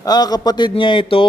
Ah, kapatid niya ito.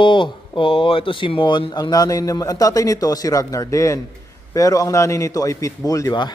Oo, ito si Mon. Ang nanay naman, ang tatay nito si Ragnar din. Pero ang nanay nito ay Pitbull, di ba?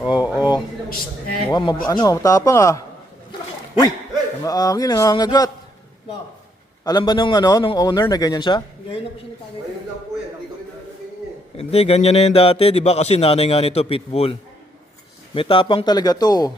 Oo. Oo, mab- ano, matapang ah. Uy! Ang nangangagat. Alam ba nung ano, nung owner na ganyan siya? Ngayon na po siya natagay. Hindi, ganyan na yun dati, di ba? Kasi nanay nga nito, Pitbull. May tapang talaga to.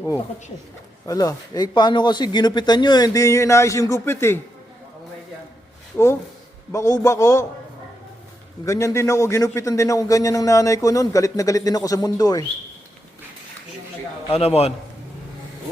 Oh. Ala, eh paano kasi ginupitan nyo eh? Hindi nyo inayos yung gupit eh. Oh, bako-bako. Ganyan din ako, ginupitan din ako ganyan ng nanay ko noon. Galit na galit din ako sa mundo eh. Ano mon?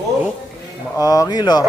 Oh, maangil ah.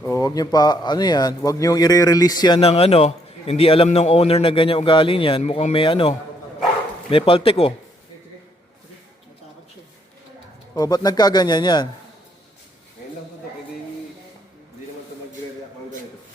Oh, wag niyo pa, ano yan, wag niyo i-release yan ng ano, hindi alam ng owner na ganyan ugali niyan. Mukhang may ano, may paltek oh. Oh, ba't nagkaganyan yan?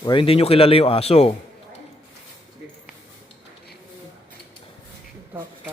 O, hindi nyo kilala yung aso.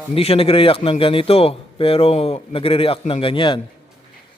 Hindi siya nagre-react ng ganito, pero nagre-react ng ganyan.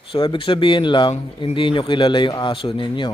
So, ibig sabihin lang, hindi nyo kilala yung aso ninyo.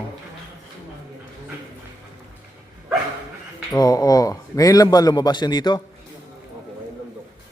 Oo, oo. Ngayon lang ba lumabas yan dito?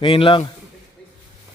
Ngayon lang.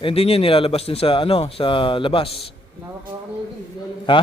Eh, Hindi nyo nilalabas din sa, ano, sa labas. Nakakawa kami yun. Ha?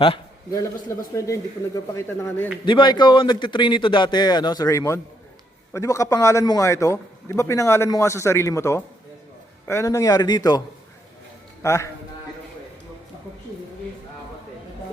Ha? Lalabas-labas pa yun. Hindi po nagpapakita ng ano yan. Di ba ikaw ang nagtitrain nito dati, ano, sa Raymond? O di ba kapangalan mo nga ito? Di ba pinangalan mo nga sa sarili mo to? Eh, ano nangyari dito? Ha?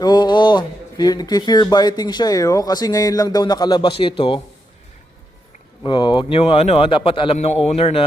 Oo, fear, nag-fear biting siya eh, oh, kasi ngayon lang daw nakalabas ito. Oh, wag niyo ano, ah, dapat alam ng owner na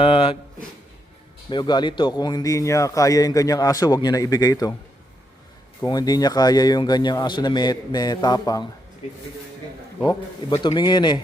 may ugali to. Kung hindi niya kaya yung ganyang aso, wag niyo na ibigay ito. Kung hindi niya kaya yung ganyang aso na may, may tapang. Oh, iba tumingin eh.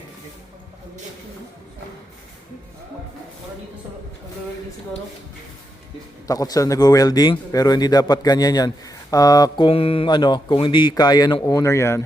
Takot sa nag-welding, pero hindi dapat ganyan yan. Ah, kung ano, kung hindi kaya ng owner yan,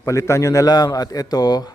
palitan nyo na lang at ito,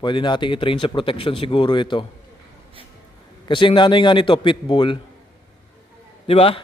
pwede natin i-train sa protection siguro ito. Kasi yung nanay nga nito, pitbull. Di ba?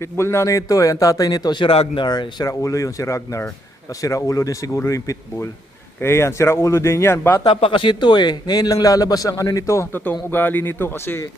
Pitbull nanay ito eh. Ang tatay nito, si Ragnar. Si Raulo yung si Ragnar. Tapos si Raulo din siguro yung pitbull. Kaya yan, si Raulo din yan. Bata pa kasi ito eh. Ngayon lang lalabas ang ano nito, totoong ugali nito kasi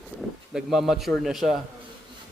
nagmamature na siya.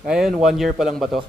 Ngayon, one year pa lang ba to?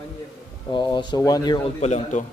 One year. Oo, so one year old pa lang to.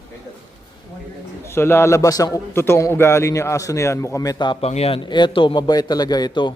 So lalabas ang totoong ugali ng aso na yan, mukhang may tapang yan. Eto, mabait talaga ito.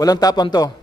Walang tapang to.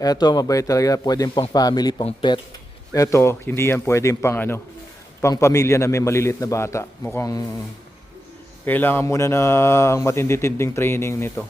Eto, mabait talaga. Pwedeng pang family, pang pet. Eto, hindi yan pwedeng pang ano, pang pamilya na may malilit na bata. Mukhang kailangan muna ng matindi-tinding training nito.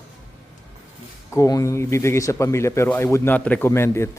Kung ibibigay sa pamilya, pero I would not recommend it.